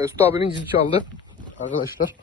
Mesut abinin zil çaldı. Arkadaşlar.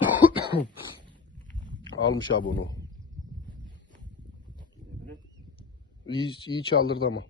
Almış abi onu. İyi, iyi çaldırdı ama.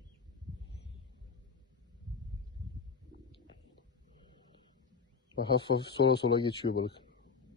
Hafif hafif sola sola geçiyor balık.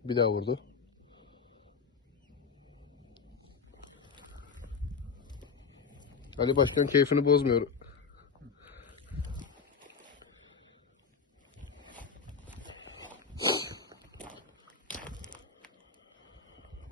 Bir daha vurdu. Ali Başkan keyfini bozmuyor.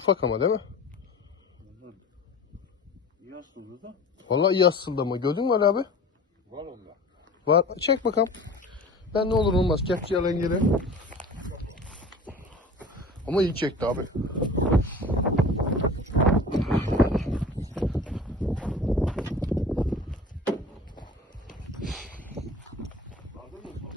Ufak ama değil mi? İyi aslında da. Vallahi iyi asıldı ama. Gördün mü Ali abi? Var onda. Var. Çek bakalım. Ben ne olur olmaz. Kepçe alan geri. Ama iyi çekti abi.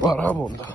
Var abi onda.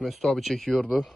Mesut abi çekiyordu.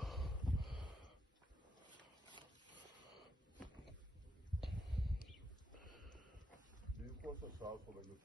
Büyük olsa sağa sola götür.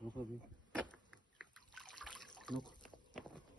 Yok abi.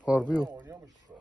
Harbi yok. Şu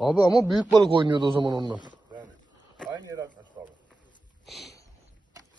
an. Abi ama büyük balık oynuyordu o zaman ondan. Yani. Aynı yere atmış abi.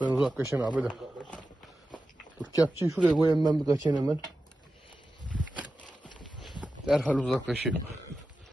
Ben uzaklaşayım abi de. Dur kepçeyi şuraya koyayım ben bir kaçayım hemen. Derhal uzaklaşayım.